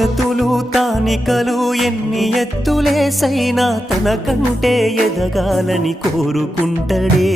తాయతులు తానికలు ఎన్ని ఎత్తులేసైనా తన కంటే ఎదగాలని కోరుకుంటడే.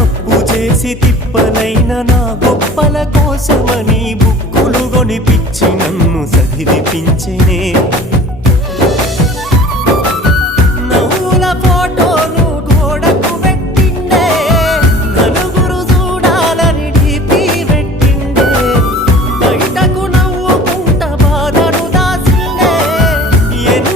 అప్పు చేసి తిప్పలైన నా గొప్పల కోసమని బుక్కులు కొనిపించి నన్ను సదిరిపించనే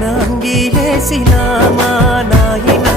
సిరిగిన అంగీలేసిన మా నాయన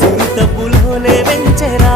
సిరుతపులోలే వెంచెరా.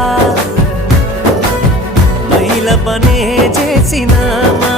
మైల పనే చేసినామా